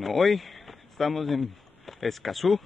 Bueno, hoy estamos en Escazú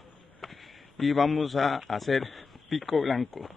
y vamos a hacer pico blanco.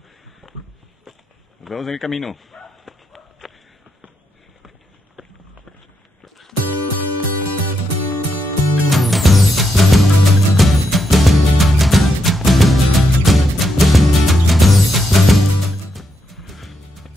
Nos vemos en el camino.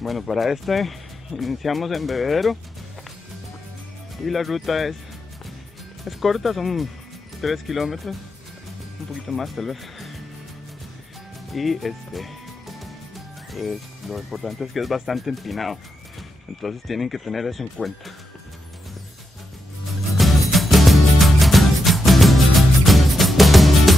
Bueno, para este iniciamos en Bebedero y la ruta es, es corta, son 3 kilómetros, un poquito más tal vez. Y este, es- lo importante es que es bastante empinado, entonces tienen que tener eso en cuenta.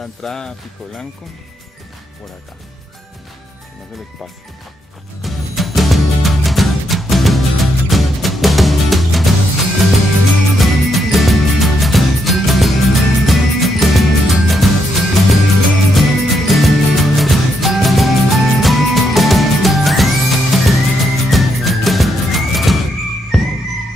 La entrada a Pico Blanco por acá. Que no se les pase.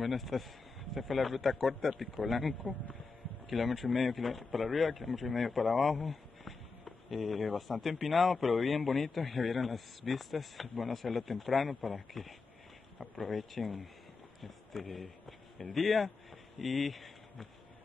Bueno, esta, esta fue la ruta corta de Pico Blanco, kilómetro y medio kilómetro para arriba, kilómetro y medio para abajo. Eh, bastante empinado, pero bien bonito. Ya vieron las vistas. Es bueno hacerlo temprano para que aprovechen este, el día. Y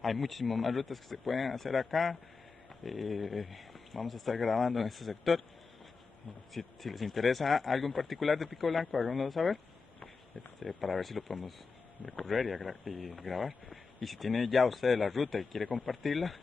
hay muchísimas más rutas que se pueden hacer acá. Eh, vamos a estar grabando en este sector. Si, les interesa algo en particular de Pico Blanco, háganoslo saber este, para ver si lo podemos recorrer y, y grabar. Y si tiene ya usted la ruta y quiere compartirla,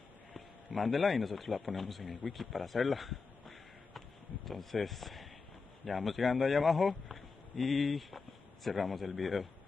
mándela y nosotros la ponemos en el wiki para hacerla. Entonces, ya vamos llegando allá abajo y cerramos el video.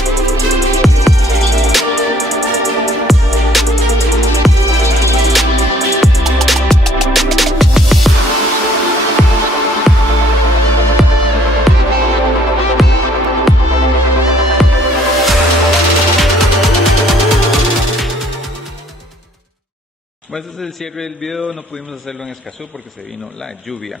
Bueno, este es el cierre del video, no pudimos hacerlo en Escazú porque se vino la lluvia.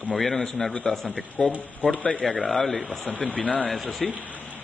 Como vieron es una ruta bastante corta y agradable, bastante empinada, eso sí.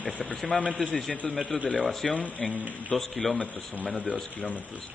Este, aproximadamente 600 metros de elevación en 2 kilómetros o menos de 2 kilómetros,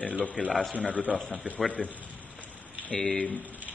eh, lo que la hace una ruta bastante fuerte. Eh,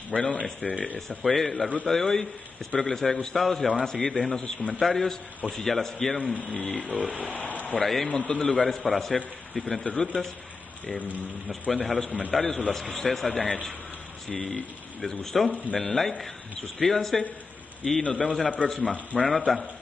bueno, este, esa fue la ruta de hoy. Espero que les haya gustado. Si la van a seguir, déjenos sus comentarios. O si ya la siguieron, y, por ahí hay un montón de lugares para hacer diferentes rutas. Em, nos pueden dejar los comentarios o las que ustedes hayan hecho. Si les gustó, denle like, suscríbanse y nos vemos en la próxima. Buena nota.